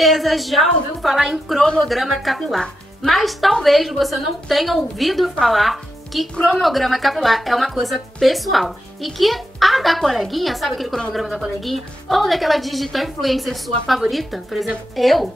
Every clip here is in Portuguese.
certeza já ouviu falar em cronograma capilar, mas talvez você não tenha ouvido falar que cronograma capilar é uma coisa pessoal e que a da coleguinha, sabe aquele cronograma da coleguinha, ou daquela digital influencer sua favorita, por exemplo, eu,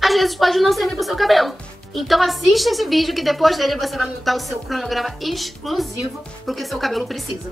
às vezes pode não servir pro seu cabelo. Então assista esse vídeo que depois dele você vai montar o seu cronograma exclusivo pro que seu cabelo precisa.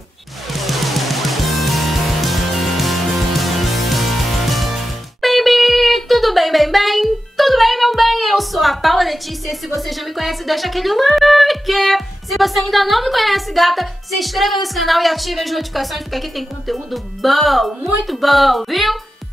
Bem, bem, bem? Tudo bem, meu bem? Eu sou a Paula Letícia e se você já me conhece, deixa aquele like! Se você ainda não me conhece, gata, se inscreva nesse canal e ative as notificações, porque aqui tem conteúdo bom, muito bom, viu?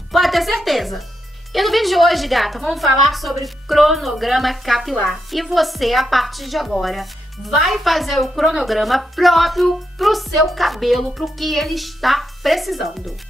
Pode ter certeza. E no vídeo de hoje, gata, vamos falar sobre cronograma capilar. E você, a partir de agora, vai fazer o cronograma próprio pro seu cabelo, pro que ele está precisando.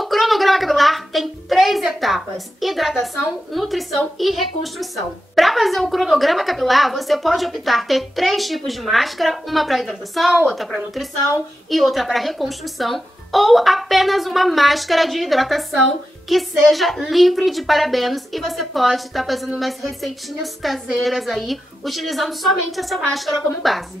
O cronograma capilar tem três etapas: hidratação, nutrição e reconstrução. Para fazer o cronograma capilar, você pode optar ter três tipos de máscara: uma para hidratação, outra para nutrição e outra para reconstrução, ou apenas uma máscara de hidratação que seja livre de parabenos e você pode estar tá fazendo umas receitinhas caseiras aí, utilizando somente essa máscara como base.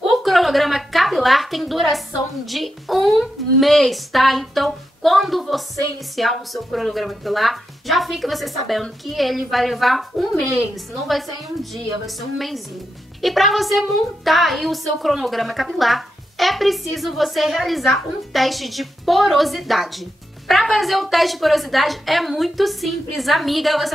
O cronograma capilar tem duração de um mês, tá? Então quando você iniciar o seu cronograma capilar, já fica você sabendo que ele vai levar um mês, não vai ser em um dia, vai ser um mêsinho. E para você montar aí o seu cronograma capilar, é preciso você realizar um teste de porosidade. Para fazer o teste de porosidade é muito simples, amiga. Você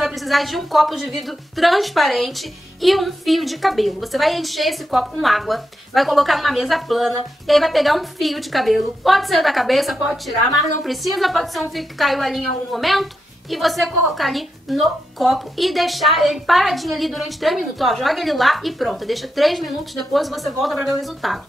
vai precisar de um copo de vidro transparente e um fio de cabelo. Você vai encher esse copo com água, vai colocar numa mesa plana e aí vai pegar um fio de cabelo. Pode ser da cabeça, pode tirar, mas não precisa. Pode ser um fio que caiu ali em algum momento e você colocar ali no copo e deixar ele paradinho ali durante 3 minutos. Ó, joga ele lá e pronto. Deixa 3 minutos, depois você volta para ver o resultado.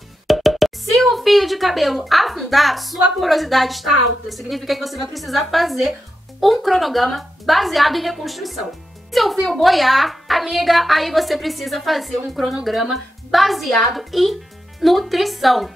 Se o fio de cabelo afundar, sua porosidade está alta. Significa que você vai precisar fazer um cronograma baseado em reconstrução. Se o fio boiar, amiga, aí você precisa fazer um cronograma baseado em nutrição.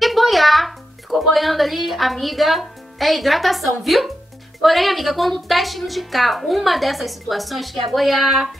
E boiar, ficou boiando ali, amiga, é hidratação, viu? Porém, amiga, quando o teste indicar uma dessas situações, que é boiar,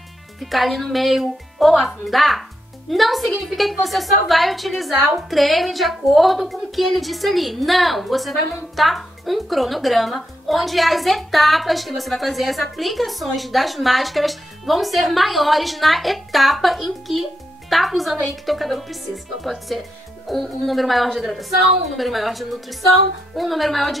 ficar ali no meio ou afundar, não significa que você só vai utilizar o creme de acordo com o que ele disse ali. Não, você vai montar um cronograma onde as etapas que você vai fazer, as aplicações das máscaras vão ser maiores na etapa em que tá acusando aí que teu cabelo precisa. Então pode ser um, um, número maior de hidratação, um número maior de nutrição, um número maior de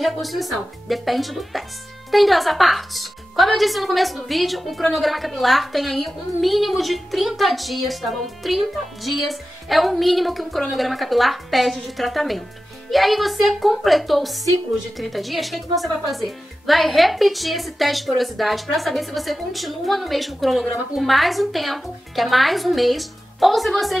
reconstrução. Depende do teste. Entendeu essa parte? Como eu disse no começo do vídeo, o cronograma capilar tem aí um mínimo de 30 dias, tá bom? 30 dias é o mínimo que um cronograma capilar pede de tratamento. E aí você completou o ciclo de 30 dias, o que, é que você vai fazer? Vai repetir esse teste de porosidade para saber se você continua no mesmo cronograma por mais um tempo, que é mais um mês, ou se você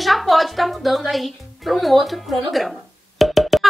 já pode estar tá mudando aí para um outro cronograma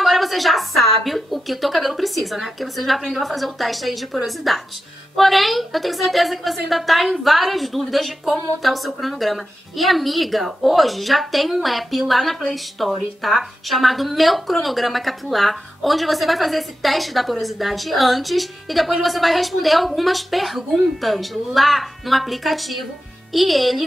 agora você já sabe o que o teu cabelo precisa, né? Porque você já aprendeu a fazer o teste aí de porosidade. Porém, eu tenho certeza que você ainda tá em várias dúvidas de como montar o seu cronograma. E amiga, hoje já tem um app lá na Play Store, tá? Chamado Meu Cronograma Capilar, onde você vai fazer esse teste da porosidade antes e depois você vai responder algumas perguntas lá no aplicativo e ele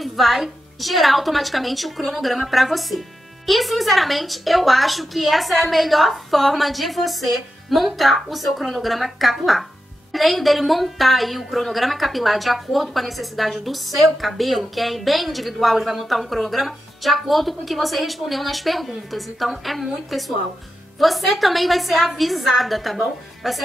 vai gerar automaticamente o cronograma para você. E sinceramente, eu acho que essa é a melhor forma de você montar o seu cronograma capilar. Além dele montar aí o cronograma capilar de acordo com a necessidade do seu cabelo, que é bem individual, ele vai montar um cronograma de acordo com o que você respondeu nas perguntas. Então é muito pessoal. Você também vai ser avisada, tá bom? Vai ser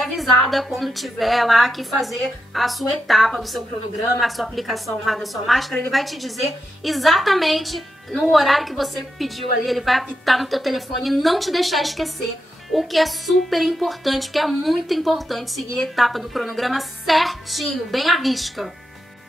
avisada quando tiver lá que fazer a sua etapa do seu cronograma, a sua aplicação lá da sua máscara. Ele vai te dizer exatamente no horário que você pediu ali. Ele vai apitar no teu telefone e não te deixar esquecer. O que é super importante, que é muito importante seguir a etapa do cronograma certinho, bem à risca.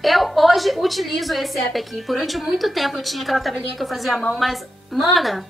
Eu hoje utilizo esse app aqui. Durante muito tempo eu tinha aquela tabelinha que eu fazia à mão, mas, mana,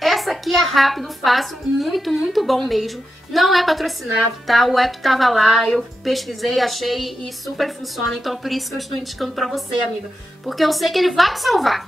essa aqui é rápido, fácil, muito, muito bom mesmo. Não é patrocinado, tá? O app tava lá, eu pesquisei, achei e super funciona. Então por isso que eu estou indicando pra você, amiga. Porque eu sei que ele vai te salvar.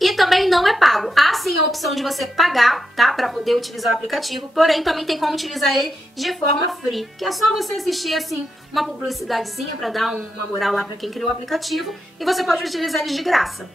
E também não é pago. Há sim a opção de você pagar, tá? Para poder utilizar o aplicativo. Porém, também tem como utilizar ele de forma free. Que é só você assistir, assim, uma publicidadezinha para dar uma moral lá para quem criou o aplicativo. E você pode utilizar ele de graça.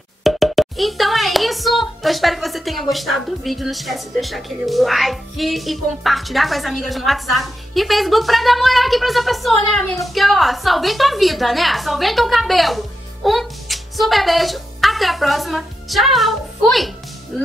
Então é isso. Eu espero que você tenha gostado do vídeo. Não esquece de deixar aquele like e compartilhar com as amigas no WhatsApp e Facebook pra dar moral aqui pra essa pessoa, né, amiga? Porque, ó, salvei tua vida, né? Salvei teu cabelo. Um super beijo. Até a próxima. Tchau. Fui.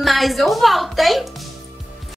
Mas eu volto, hein?